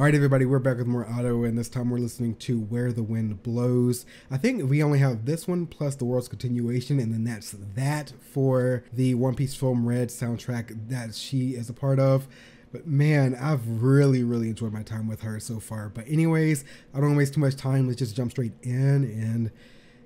All right, everybody, we're back with more Ado, and this time we're listening to Where the Wind Blows. I think we only have this one plus the world's continuation, and then that's that for the One Piece Film Red soundtrack that she is a part of. But man, I've really, really enjoyed my time with her so far. But, anyways, I don't waste too much time. Let's just jump straight in and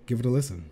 give it a listen.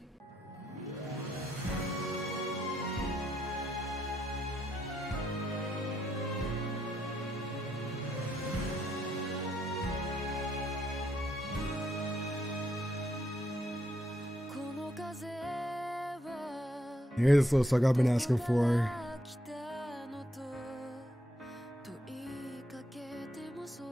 Here's this little song I've been asking for.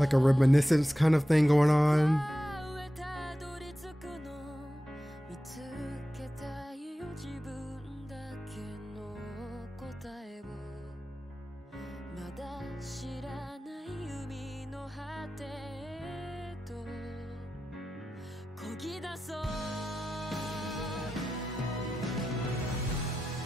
Like a reminiscence kind of thing going on.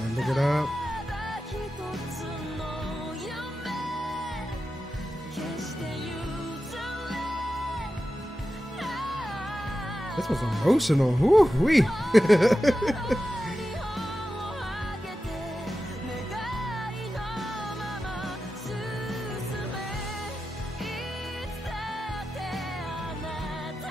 And look it up. This was emotional. Woo wee.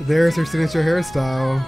There's her signature hairstyle.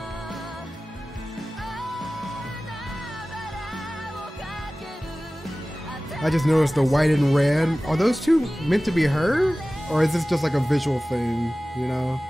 I just noticed the white and red. Are those two meant to be her? Or is this just like a visual thing, you know?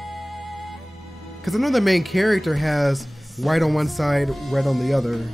Because I know the main character has white on one side, red on the other.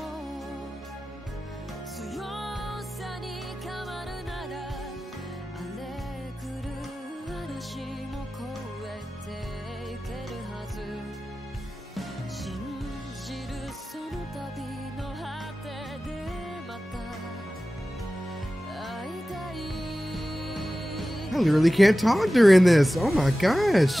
I literally can't talk during this. Oh my gosh.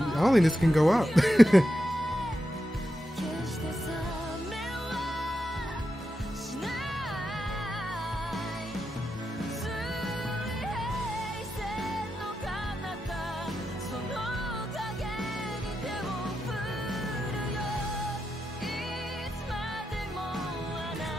I don't think this can go up.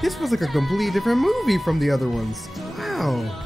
this was like a completely different movie from the other ones. Wow.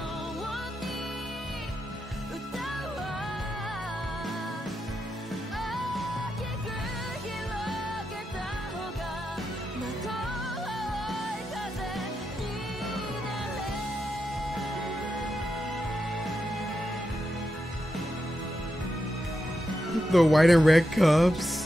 the white and red cups.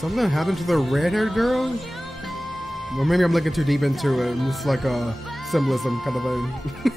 Something happened to the red-haired girl? Or maybe I'm looking too deep into it. It's like a symbolism kind of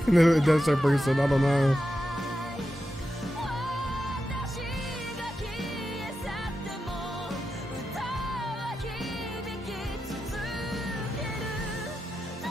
thing. it does a person, I don't know.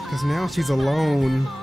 Because now she's alone.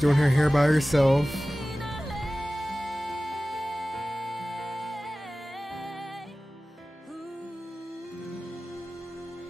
Doing her hair by herself.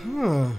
Huh.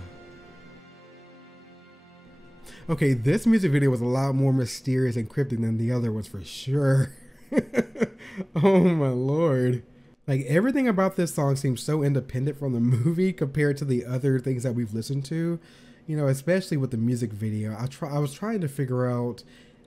Okay, this music video was a lot more mysterious and cryptic than the other ones for sure. oh my lord. Like everything about this song seems so independent from the movie compared to the other things that we've listened to. You know, especially with the music video. I try I was trying to figure out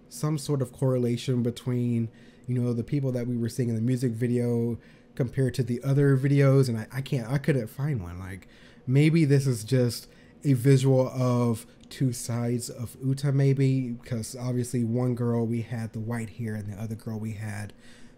some sort of correlation between, you know, the people that we were seeing in the music video compared to the other videos, and I, I can't, I couldn't find one. Like maybe this is just a visual of two sides of Uta, maybe because obviously one girl we had the white hair, and the other girl we had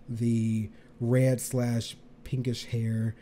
the red slash pinkish hair.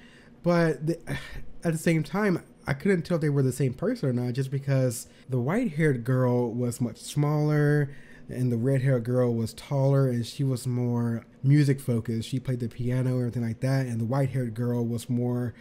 But the, at the same time, I couldn't tell if they were the same person or not, just because the white haired girl was much smaller and the red haired girl was taller and she was more music focused. She played the piano and everything like that. And the white haired girl was more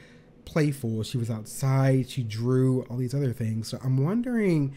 playful. She was outside, she drew, all these other things. So I'm wondering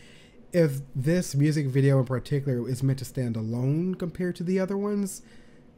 if this music video in particular is meant to stand alone compared to the other ones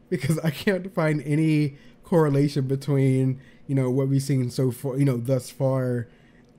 because I can't find any correlation between, you know, what we've seen so far, you know, thus far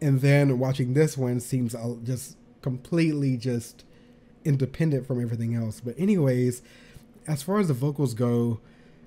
and then watching this one seems uh, just completely just independent from everything else. But anyways, as far as the vocals go,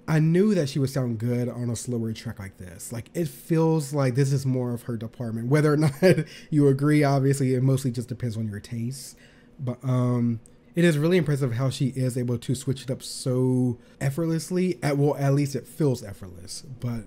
I knew that she would sound good on a slower track like this. Like it feels like this is more of her department. Whether or not you agree, obviously, it mostly just depends on your taste. But um it is really impressive how she is able to switch it up so effortlessly. At well, at least it feels effortless. But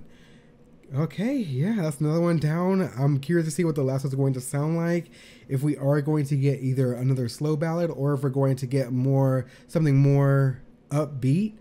Okay, yeah, that's another one down. I'm curious to see what the last one's going to sound like. If we are going to get either another slow ballad or if we're going to get more something more upbeat.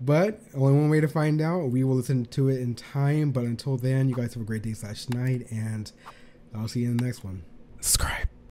But only one way to find out. We will listen to it in time. But until then, you guys have a great day slash night, and I'll see you in the next one. Subscribe.